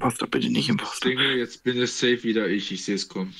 Imposter, bitte nicht Imposter. Dinge, jetzt bin es safe wieder ich, ich sehe es kommen.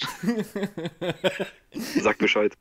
Sag Bescheid.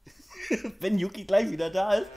Wenn Yuki gleich wieder da ist,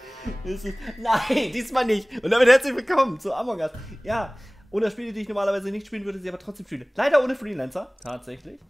ist es. Nein, diesmal nicht. Und damit herzlich willkommen zu Among Us. Ja, ohne Spiele, die ich normalerweise nicht spielen würde, sie aber trotzdem spiele. Leider ohne Freelancer, tatsächlich.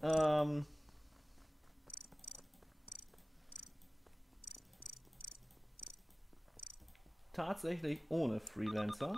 Ähm. Tatsächlich ohne Freelancer,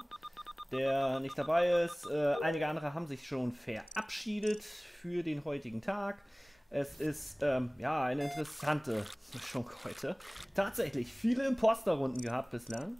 der nicht dabei ist. Äh, einige andere haben sich schon verabschiedet für den heutigen Tag. Es ist ähm, ja eine interessante Mischung heute. Tatsächlich viele Imposter-Runden gehabt bislang.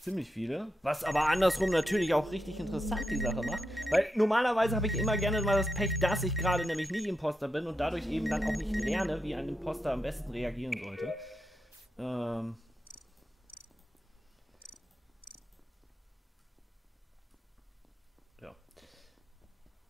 Ziemlich viele. Was aber andersrum natürlich auch richtig interessant die Sache macht. Weil normalerweise habe ich immer gerne mal das Pech, dass ich gerade nämlich nicht Imposter bin und dadurch eben dann auch nicht lerne, wie ein Imposter am besten reagieren sollte. Ähm. Ja.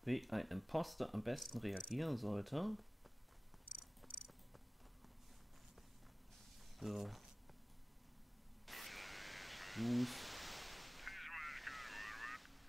Wie ein Imposter am besten reagieren sollte. So. Use.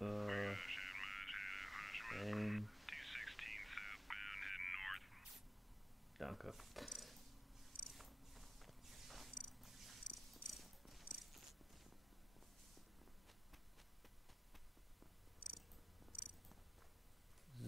Äh. Aim. Danke.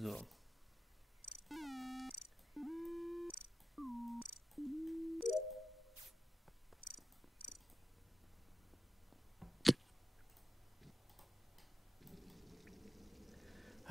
So.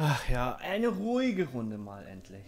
Ach ja, eine ruhige Runde mal endlich.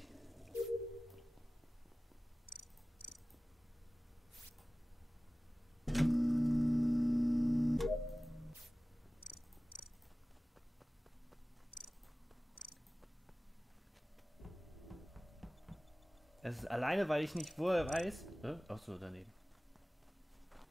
Es ist alleine, weil ich nicht vorher weiß. Äh? Achso, daneben.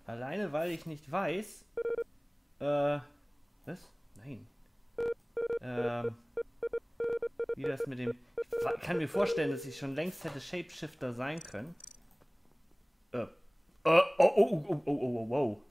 Alleine, weil ich nicht weiß. Äh. Was? Nein. Ähm wie das mit dem... Ich kann mir vorstellen, dass ich schon längst hätte Shapeshifter sein können. Äh. Äh, oh, oh, oh, oh, oh, oh, oh.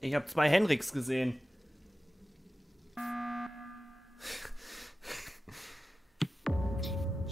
Ich habe zwei Henriks gesehen.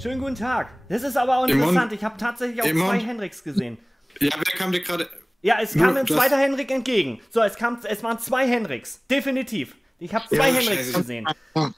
Schönen guten Tag. Das ist aber auch interessant. Ich habe tatsächlich auch zwei Henriks gesehen. Ja, wer kam dir gerade... Ja, es kam ein zweiter Henrik entgegen. So, es, kam, es waren zwei Henriks. Definitiv. Ich habe zwei Ja, Henriks scheiße. gesehen. Bloß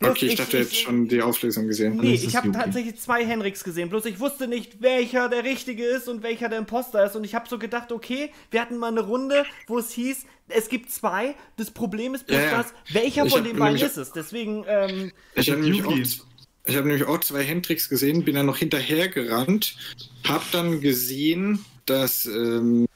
Okay, ich dachte, du hättest schon die Auflösung gesehen. Nee, ist ich habe tatsächlich zwei Henriks gesehen. Bloß ich wusste nicht, welcher der Richtige ist und welcher der Imposter ist. Und ich habe so gedacht, okay, wir hatten mal eine Runde, wo es hieß, es gibt zwei. Das Problem ist bloß Ja, ja. das, welcher Ich von den beiden ist es. Deswegen, ähm, Ich habe nämlich, auch- ich hab nämlich auch zwei Hendricks gesehen, bin dann noch hinterher gerannt, hab dann gesehen, dass ähm,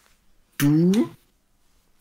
du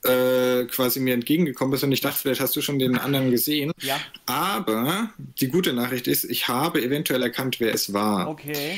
äh, quasi mir entgegengekommen bist und ich dachte, vielleicht hast du schon den anderen gesehen. ja, Aber die gute Nachricht ist, ich habe eventuell erkannt, wer es war. okay.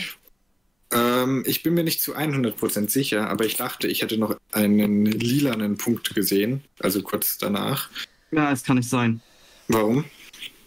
Ähm, ich bin mir nicht zu 100% sicher, aber ich dachte, ich hätte noch einen lilanen Punkt gesehen, also kurz danach. Ja, es kann nicht sein. Warum?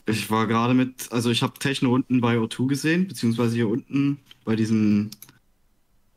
Ich war gerade mit, also ich habe Techno unten bei O2 gesehen, beziehungsweise hier unten bei diesem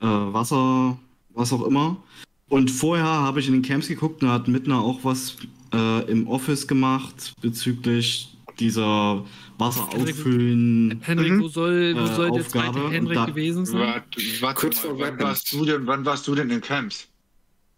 äh, Wasser, was auch immer. Und vorher habe ich in den Camps geguckt und da hat Mittner auch was äh, im Office gemacht bezüglich dieser Wasser Henrik- auffüllen. Henrik, Mhm. wo soll, wo Äh, soll der Aufgabe zweite Henrik da- gewesen sein? Warte, warte Kurz vor wann Weapons. warst, du denn, wann warst du denn in Camps?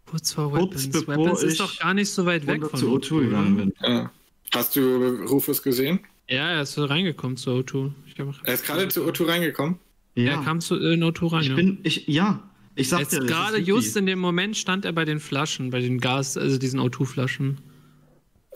Kurz vor Kurz Weapons. bevor Weapons ist doch gar nicht so weit weg von zu O2 gegangen bin. Ja. Hast du Rufus gesehen? Ja, er ist reingekommen zu O2. Ich glaub, Er ist gerade zu O2 reingekommen. Er kam zu äh, in O2 rein. ich ja. bin, ich, ja, ich sag Jetzt dir, gerade just in dem Moment stand er bei den Flaschen, bei den Gas, also diesen O2-Flaschen.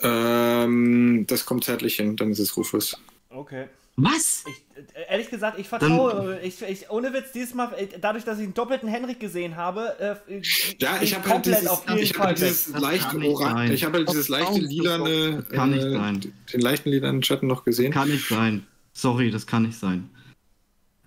Ähm, das kommt zeitlich hin, dann ist es Rufus. Okay. Was? Ich, äh, ehrlich gesagt, ich vertraue, ich, ich, ohne Witz, diesmal, äh, dadurch, dass ich einen doppelten Henrik gesehen habe, äh, äh, Ja, bin ich habe halt dieses, auf jeden ich hab Fall halt weg. dieses Das leicht orange, ich habe halt dieses leichte lilane, kann nicht äh, sein. den leichten lilanen Schatten noch gesehen. Kann nicht sein. Sorry, das kann nicht sein.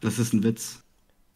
Das ist ein Witz.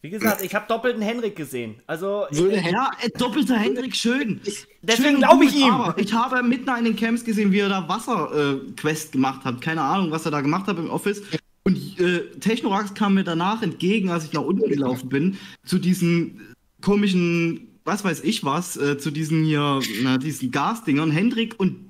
Wie gesagt, ich habe doppelten Henrik gesehen. Also, ich, Ja, äh, doppelter Hendrik, schön. Deswegen Schön glaub ich ihm. Aber ich habe mitten in den Camps gesehen, wie er da Wasser-Quest gemacht hat. Keine Ahnung, was er da gemacht hat im Office. Und äh, Technorax kam mir danach entgegen, als ich nach unten gelaufen bin, zu diesen komischen, was weiß ich was, äh, zu diesen hier, na, diesen Gasdingern. Hendrik und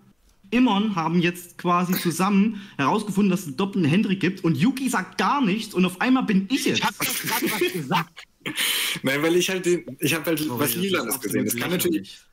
Immern haben jetzt quasi zusammen herausgefunden, dass es einen doppelten Hendrik gibt und Yuki sagt gar nichts und auf einmal bin ich es. Ich hab doch gerade was gesagt. Nein, weil ich halt den, ich habe halt Sorry, was Lilanes gesehen. Das kann absolut natürlich. lächerlich.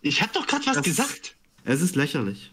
Ich hab doch gerade was Das- gesagt. Es ist lächerlich.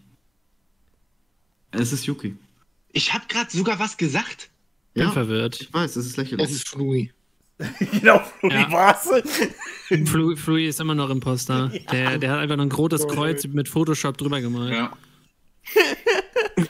Es ist Yuki. Ich hab gerade sogar was gesagt. Bin Ja, verwirrt. ich weiß, es ist lächerlich. Es ist Flui. genau, Flori Ja. war's. Flu Flui ist immer noch Imposter. Der, der hat einfach nur ein rotes Kreuz mit Photoshop drüber gemalt. Ja.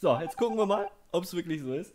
So, jetzt gucken wir mal, ob es wirklich so ist.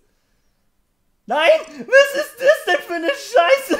Nein! Was ist das denn für eine Scheiße?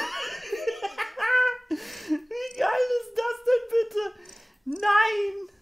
Wie geil ist das denn bitte? Nein!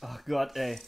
Ach Gott, ey.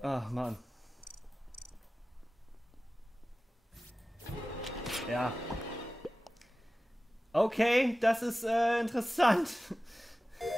Ach Mann. Ja. Okay, das ist äh, interessant.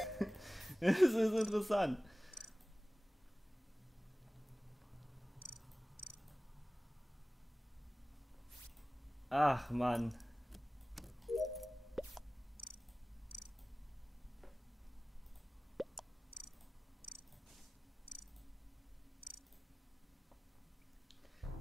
das ist interessant. Ach Mann.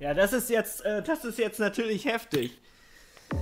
Ja, das ist jetzt, äh, das ist jetzt natürlich heftig.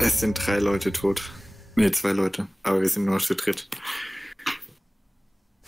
Es sind drei Leute tot. Nee, zwei Leute. Aber wir sind nur zu dritt.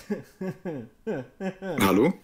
Hallo?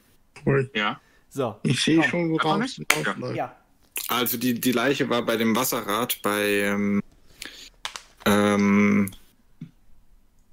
Ja. So, Ich sehe schon, nicht? es ja. Also die, die Leiche war bei dem Wasserrad bei ähm, ähm,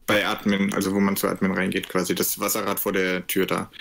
bei Admin, also wo man zu Admin reingeht quasi, das Wasserrad vor der Tür da.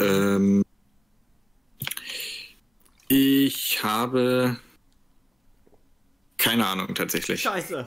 Ähm, ich habe keine Ahnung tatsächlich. Scheiße.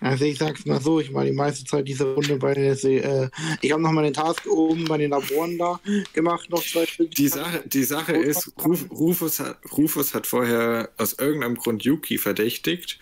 Also ich sag's mal so, ich war die meiste Zeit dieser Runde bei der Se äh, ich habe noch mal den Task oben bei den Laboren da gemacht, noch zwei Stück. Die Sache, die Sache ist, Ruf, Rufus, hat, Rufus hat vorher aus irgendeinem Grund Yuki verdächtigt.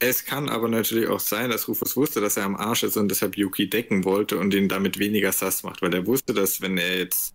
Es kann aber natürlich auch sein, dass Rufus wusste, dass er am Arsch ist und deshalb Yuki decken wollte und ihn damit weniger sass macht, weil er wusste, dass wenn er jetzt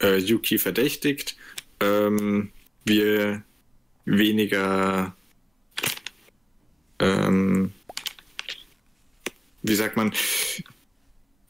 äh, Yuki verdächtigt, ähm, wir weniger ähm, wie sagt man,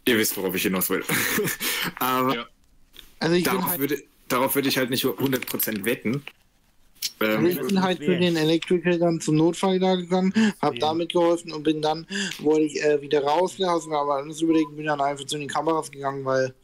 ihr wisst, worauf ich hinaus will. aber Ja. Also darauf, halt, würde, darauf würde ich halt nicht 100% wetten. also Ähm, ich bin halt für den Electrical dann zum Notfall da gegangen, habe Ja. damit geholfen und bin dann, wollte ich äh, wieder rausgelassen, aber alles überlegt, bin dann einfach zu den Kameras gegangen, weil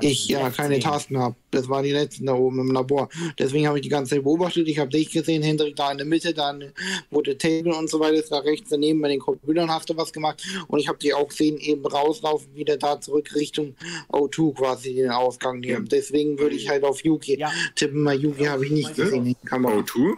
Ich ja keine 16. Tasten habe. Das waren die letzten da oben im Labor. Deswegen habe ich die ganze Zeit beobachtet. Ich habe dich gesehen, Hendrik da in der Mitte, dann wo der Table und so weiter ist, da rechts daneben bei den Computern hast du was gemacht. Und ich habe dich auch gesehen, eben rauslaufen, wieder da zurück Richtung O2 quasi den Ausgang Ja. nehmen. Deswegen würde ich halt auf Yuki Ja. tippen. Bei Yuki habe ich nicht gesehen in der Kamera. O2?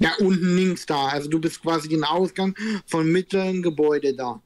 Ja, unten links da. Also du bist quasi den Ausgang vom mittleren Gebäude da.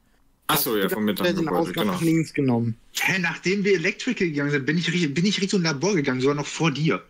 Achso, ja, vom Den mittleren Gebäude, Ausgang genau. nach links genommen. Hä, nachdem wir Electrical gegangen sind, bin ich, bin ich Richtung Labor gegangen, sogar noch vor dir.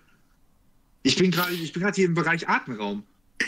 Ich bin gerade ich bin gerade hier im Bereich Atemraum.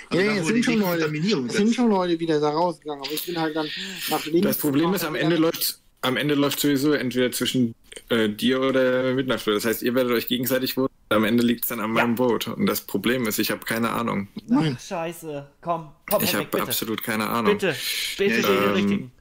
Also Ja, ja, wo sind schon Leute. Es sind schon Leute wieder da rausgegangen, aber ich bin halt dann nach links. Das Problem ist, am Ende läuft am Ende läuft sowieso entweder zwischen äh, dir oder Midnight Das heißt, ihr werdet euch gegenseitig voten. Am Ende liegt es dann an meinem Boot. Und das Problem ist, ich habe keine Ahnung. Nein. Ach, scheiße. Komm, komm, Ich habe absolut keine Ahnung. Bitte, bitte, Ja, wähl den ähm, richtigen.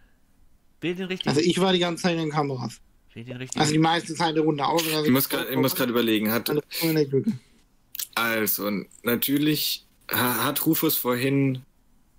Wähl den richtigen. Also ich war die ganze Zeit in den Kameras. wähl den richtigen. Also die meiste Zeit der Runde aus. Also Ich muss ich gerade überlegen. Hat, also, natürlich ha- hat Rufus vorhin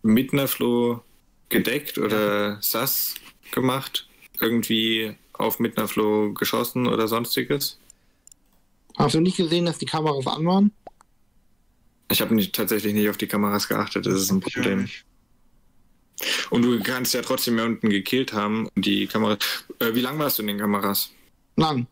Midnaflo gedeckt oder Sass gemacht. Irgendwie auf Midnaflo geschossen oder sonstiges. Hast du nicht gesehen, dass die Kameras an waren? Ich habe tatsächlich nicht auf die Kameras geachtet, das ist ein Ich auch Problem. nicht. Und du kannst ja trotzdem mehr unten gekillt haben und die Kamera. Äh, wie lange warst du in den Kameras? Lang.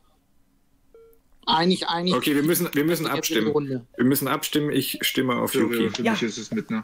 Eigentlich, eigentlich. Okay, wir müssen, wir müssen abstimmen. Wir müssen abstimmen. Ich stimme auf Für, Yuki. für Ja. mich ist es mit einer.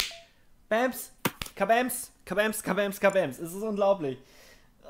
Bams, kabams, kabams, kabams, kabams. Es ist unglaublich.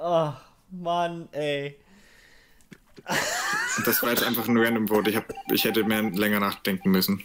Ach, Mann, ey. Das war jetzt einfach ein random Vote. Ich, hab, ich hätte mehr länger nachdenken müssen.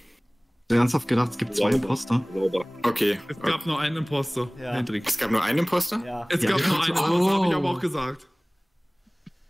Ich ernsthaft gedacht, es gibt zwei. Imposter. Sauber. Okay. Es gab nur einen Imposter, Ja. Hendrik. Es gab nur einen Imposter? Ja. Es Ja, gab ja. nur einen Imposter, habe ich Oh. aber auch gesagt.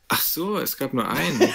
Ach so, es gab nur einen.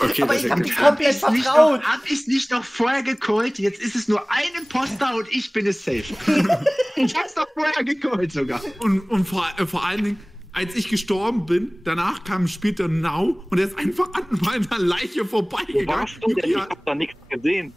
Okay, Aber das ich hab ergibt dich Sinn. komplett vertraut. noch, hab ich nicht noch vorher gecallt? Jetzt ist es nur ein Imposter und ich bin es safe. ich hab's doch vorher gecallt sogar. Und, und vor, äh, vor allen Dingen, als ich gestorben bin, danach kam später Now und er ist einfach an meiner Leiche Wo vorbeigegangen. warst du denn? Ich hab da nichts gesehen.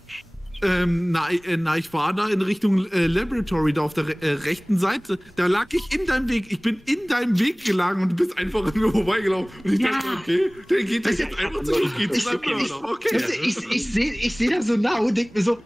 Ähm, na, äh, na, ich war da in Richtung äh, Laboratory, da auf der äh, rechten Seite. Da lag ich in deinem Weg. Ich bin in deinem Weg gelagen und du bist einfach an mir vorbeigelaufen. Und ich Ja. dachte, okay, der geht Das jetzt einfach zu ich gehe zu Ich, seinem ich. Okay. du, ich, ich sehe ich seh da so nah und denk mir so.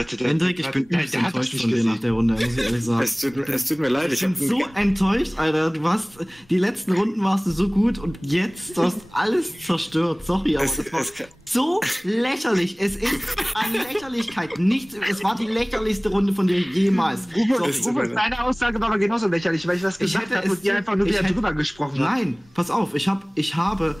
Hendrik, ich bin übelst enttäuscht von dir nach der Runde, muss ich ehrlich sagen. Es tut, es tut mir leid. Ich Ich bin so enttäuscht, Alter. Du hast die letzten Runden warst du so gut und jetzt du hast alles zerstört. Sorry, aber Es- das war es kann- so lächerlich. Es ist an Lächerlichkeit nichts. Es war die lächerlichste Runde von dir jemals. Leid. deine Aussage war aber genauso lächerlich, weil ich was gesagt habe und so- einfach nur wieder hätte- drüber gesprochen habt. Nein, pass auf, ich, hab, ich habe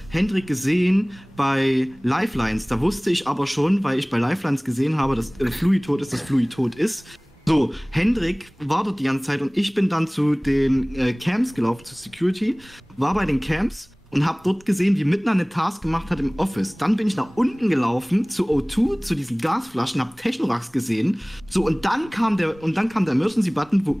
Hendrik gesehen bei Lifelines. Da wusste ich aber schon, weil ich bei Lifelines gesehen habe, dass äh, Fluid tot ist, dass Fluid tot ist. So, Hendrik war dort die ganze Zeit und ich bin dann zu den äh, Camps gelaufen, zu Security, war bei den Camps und habe dort gesehen, wie Midna eine Task gemacht hat im Office. Dann bin ich nach unten gelaufen zu O2, zu diesen Gasflaschen, habe Technorax gesehen. So, und dann kam der, und dann kam der Emergency-Button, wo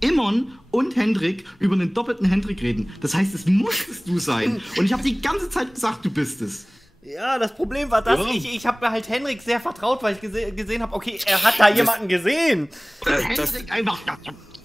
Immon und Hendrik über einen doppelten Hendrik reden. Das heißt, es musstest du sein. Und ich habe die ganze Zeit gesagt, du bist es. Ja, das Problem war das, Ja. ich, ich habe halt Henrik sehr vertraut, weil ich gese gesehen habe, okay, er hat da jemanden gesehen. Äh, das, Hendrik einfach.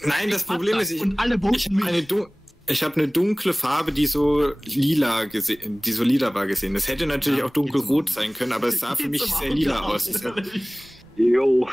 nein, das Problem ist, ich, und alle ich habe eine. Ich hab eine dunkle Farbe, die so lila gesehen, die so lila war gesehen. Das hätte natürlich auch dunkelrot sein können, aber es sah für mich sehr lila aus. Jo.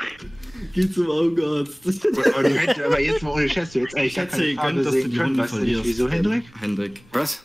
Geh zum Augenarzt. Aber, du hättest, aber jetzt mal ohne Scheiß, du hättest eigentlich Ich gar keine Farbe du sehen die können. Weißt du nicht, wieso, Hendrik? Hendrik. Was?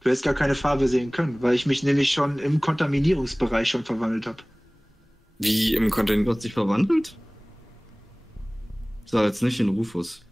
Du hättest gar keine Farbe sehen können, weil ich mich nämlich schon im Kontaminierungsbereich schon verwandelt habe. Wie im Du Content. hast dich verwandelt? Sag jetzt nicht in Rufus.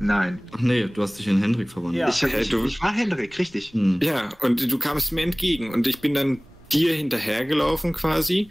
Nein. Ach nee, du hast dich in Hendrik verwandelt. Ja. Ich, hab, ich, ich war Hendrik, richtig. Hm. Ja, und du kamst mir entgegen und ich bin dann dir hinterhergelaufen quasi.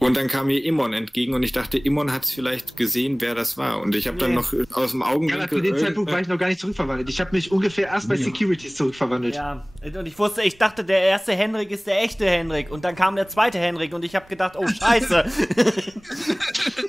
Und dann kam mir Immon entgegen und ich dachte, Immon hat es vielleicht gesehen, wer das war. Und ich habe dann Nee. noch aus dem Ja, aber Augenwinkel. zu dem Zeitpunkt irgendeine- war ich noch gar nicht zurückverwandelt. Ich habe mich ungefähr erst bei Ja. Securities zurückverwandelt. Ja, und ich wusste, ich dachte, der erste Henrik ist der echte Henrik. Und dann kam der zweite Henrik und ich habe gedacht, oh scheiße.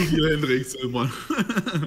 Zu viel Hendricks, Mann.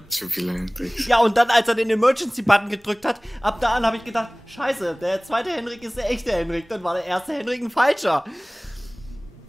Zu viele Tricks. ja, und dann, als er den Emergency-Button gedrückt hat, ab da an habe ich gedacht, scheiße, der zweite Henrik ist der echte Henrik. Dann war der erste Henrik ein falscher.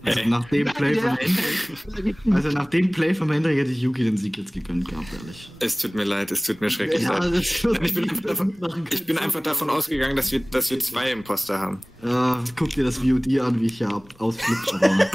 Also nach dem Play von Hendrik, also nach dem Play von Hendrik hätte ich Yuki den Sieg jetzt gegönnt gehabt, ehrlich. Es tut mir leid, es tut mir schrecklich Ja, leid. ich bin, einfach davon, ich bin einfach davon ausgegangen, dass wir, dass wir zwei Imposter haben. Ja, guck dir das VOD an, wie ich hier ab- ausflippe,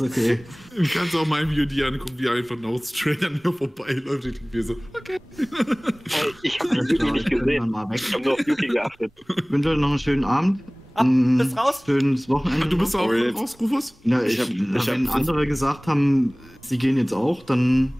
ist okay. Du kannst auch mein VOD angucken, wie er einfach noch straight an mir vorbeiläuft. Ich mir so, okay. Ich hab den Yuki Ja, nicht ich bin gesehen. mal weg. Ich hab nur auf Yuki geachtet. Ich wünsche euch noch einen schönen Abend. Ab, Mm, bist raus? Schönes Wochenende. Du bist noch. auch Oh, raus, Rufus? Ja, Ich ich, hab- na, ich hab- wenn andere gesagt haben, sie gehen jetzt auch, dann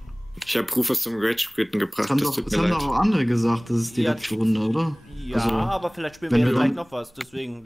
Ich habe Rufus zum Rage Quitten gebracht, das haben, das doch, tut das mir haben leid. doch auch andere gesagt, das ist die Ja. letzte Runde, oder? Ja, Also, aber vielleicht spielen wir ja gleich noch was, deswegen.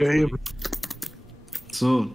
So.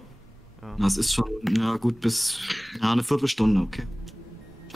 Ja. Das ist schon, ja gut, bis ja, eine Viertelstunde, okay.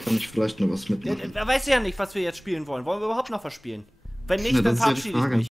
Kann ich vielleicht noch was Ja, mitmachen. Wer weiß ja nicht, was wir jetzt spielen wollen. Wollen wir überhaupt noch was spielen? Wenn nicht, Ja, dann ja verabschiede ich mich.